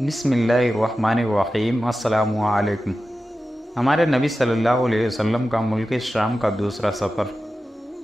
बिसमीम असलकुम हमारे नबी सल्लल्लाहु अलैहि वसल्लम का मुल्क शाम का दूसरा सफ़र।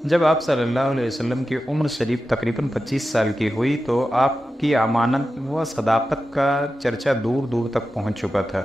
जब आप सल्लल्लाहु अलैहि वसल्लम की उम्र शरीफ तकरीबन 25 साल की हुई तो आपकी अमानत व सदाकत का चर्चा दूर दूर तक पहुँच चुका था।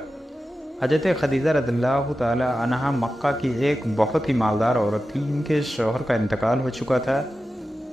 हज़रत खदीजा रदल्ला तहा मक्का की एक बहुत ही मालदार औरत थी। इनके शोहर का इंतकाल हो चुका था।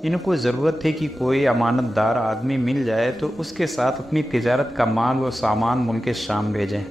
इनको ज़रूरत थी कि कोई अमानतदार आदमी मिल जाए तो उसके साथ अपनी तिजारत का माल व सामान मुल्क शाम भेजें।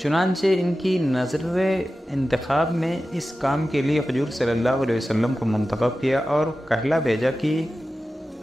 चुनानचे इनकी नज़र इंतखब ने इस काम के लिए हजूर अलैहि वसल्लम को मंतखब किया और कहला भेजा कि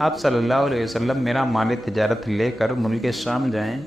आप सल्लल्लाहु अलैहि वसल्लम मेरा माल तजारत लेकर मुल्क शाम जाएँ।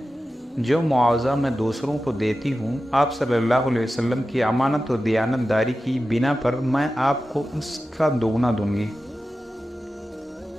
जो मुआवजा मैं दूसरों को देती हूँ, आप सल्लल्लाहु अलैहि वसल्लम की अमानत और दयानतदारी की बिना पर मैं आपको उसका दोगुना दूँगी।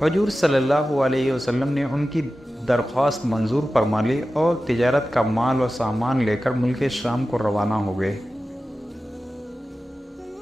हजूर सल्लल्लाहु अलैहि वसल्लम ने उनकी दरख्वास्त मंजूर फरमा ली और तिजारत का माल और सामान लेकर मुल्क शाम को रवाना हो गए।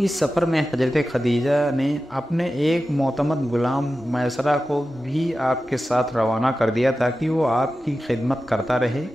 इस सफ़र में हज़रत खदीजा ने अपने एक मोतमद ग़ुलाम मैसरा को भी आपके साथ रवाना कर दिया ताकि वो आपकी खिदमत करता रहे।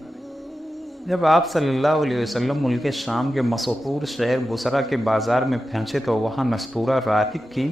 जब आप सल्लल्लाहु अलैहि वसल्लम मुल्क शाम के मशहूर शहर बुसरा के बाज़ार में पहुँचे तो वहाँ नस्तूरा राहिब की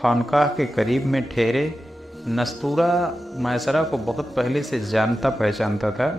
खानकाह के करीब में ठहरे। नस्तूरा मैसरा को बहुत पहले से जानता पहचानता था।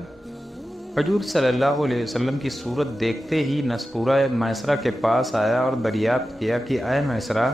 हजूर सल्लल्लाहु अलैहि वसल्लम की सूरत देखते ही नस्तूरा मैसरा के पास आया और दरियाफ्त किया कि आए मैसरा,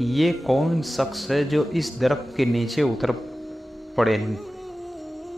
ये कौन शख्स है जो इस दरख्त के नीचे उतर पड़े हैं?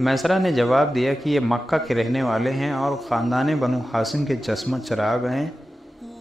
मैसरा ने जवाब दिया कि ये मक्का के रहने वाले हैं और ख़ानदान बनु हासिम के चश्मा चराग हैं।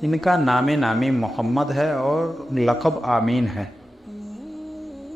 इनका नाम नामी मोहम्मद है और लकब आमीन है।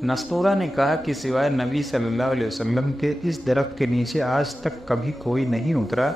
नस्तूरा ने कहा कि सिवाय नबी सल्लल्लाहु अलैहि वसल्लम के इस दरख्त के नीचे आज तक कभी कोई नहीं उतरा।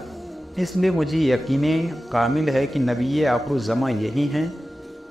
इसलिए मुझे यकीन कामिल है कि नबी आखरुज़मा यही हैं,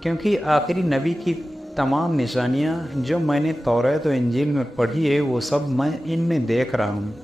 क्योंकि आखिरी नबी की तमाम निशानियाँ जो मैंने तौरत तो इंजील में पढ़ी है, वो सब मैं इनमें देख रहा हूँ।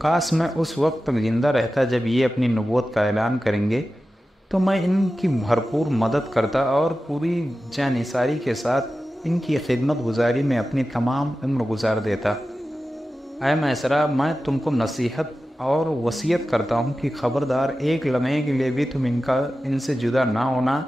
काश मैं उस वक्त तक ज़िंदा रहता जब ये अपनी नबूत का ऐलान करेंगे तो मैं इनकी भरपूर मदद करता और पूरी जानिसारी के साथ इनकी खिदमत गुजारी में अपनी तमाम उम्र गुजार देता। अय मैसरा, मैं तुमको नसीहत और वसीयत करता हूँ कि ख़बरदार एक लम्हे के लिए भी तुम इनका, इनसे जुदा ना होना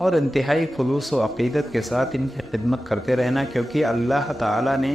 और इंतहाई खलूस व अक़ीदत के साथ इनकी खिदमत करते रहना, क्योंकि अल्लाह ताला ने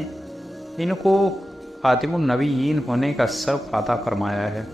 इनको ख़ातिमुलनबीन होने का सर्फ आता फरमाया है।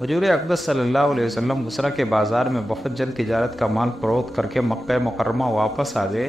हजूर अकबर अलैहि वसल्लम उसरा के बाज़ार में बहुत जल्द तजारत का माल फरोख्त करके मक्का मुकरमा वापस आ गए।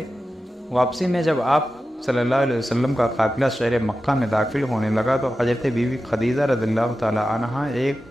वापसी में जब आप अलैहि वसल्लम का काफिला शहर मक्का में दाखिल होने लगा तो हज़रत बीवी खदीजा रदल्ला तहा एक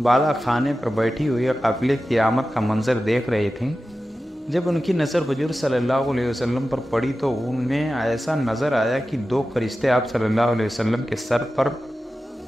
बाला खाने पर बैठी हुई काफिले की आमद का मंजर देख रही थी। जब उनकी नज़र हजूर सल्लल्लाहु अलैहि वसल्लम पर पड़ी तो उनमें ऐसा नज़र आया कि दो फरिश्ते आप सल्लल्लाहु अलैहि वसल्लम के सर पर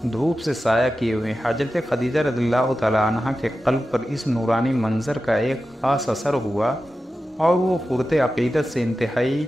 धूप से साया किए हुए हज़रत खदीजा रदल्ला तह के कल्ब पर इस नूरानी मंज़र का एक ख़ास असर हुआ और वो पुरत अकीदत से इंतहाई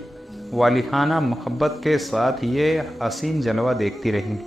वालिहाना मोहब्बत के साथ ये हसीन जलवा देखती रहीं।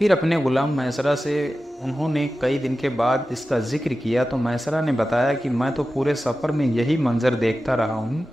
फिर अपने ग़ुलाम मैसरा से उन्होंने कई दिन के बाद इसका ज़िक्र किया तो मैसरा ने बताया कि मैं तो पूरे सफ़र में यही मंज़र देखता रहा हूँ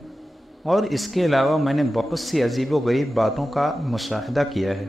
और इसके अलावा मैंने बहुत सी अजीब व गरीब बातों का मुशाह किया है।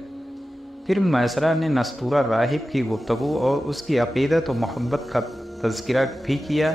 फिर मैसरा ने नस्तूरा राहिब की गुफ्तु और उसकी अकीदत व मोहब्बत का तस्करा भी किया।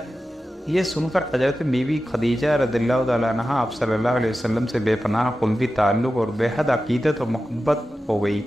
ये सुनकर हज़रत बीवी खदीजा रदल्ला आप अलैहि वसल्लम से बेपनाह, कुलबी ताल्लुक़ और बेहद अकीदत और मोहब्बत हो गई।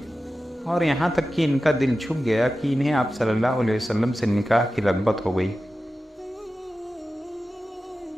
और यहाँ तक कि इनका दिल छुप गया कि इन्हें आप सल्लल्लाहु अलैहि वसल्लम से निकाह की रगबत हो गई।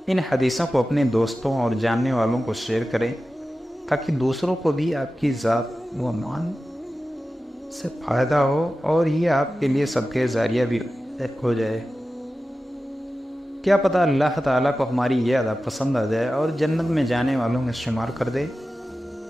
इन हदीसों को अपने दोस्तों और जानने वालों को शेयर करें, ताकि दूसरों को भी आपकी ज़ात व मान से फ़ायदा हो और ये आपके लिए सबके ज़ारिया भी हो जाए। क्या पता अल्लाह ताला को हमारी ये अदा पसंद आ जाए और जन्नत में जाने वालों में शुमार कर दे।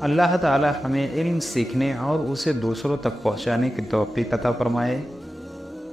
अल्लाह ताला हमें इल्म सीखने और उसे दूसरों तक पहुँचाने की तोफ़ी कता फरमाए।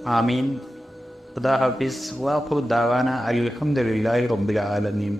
आमीन। खुदा हाफिज़। वाखुर दावाना अलहमदिल्ला रबालमीन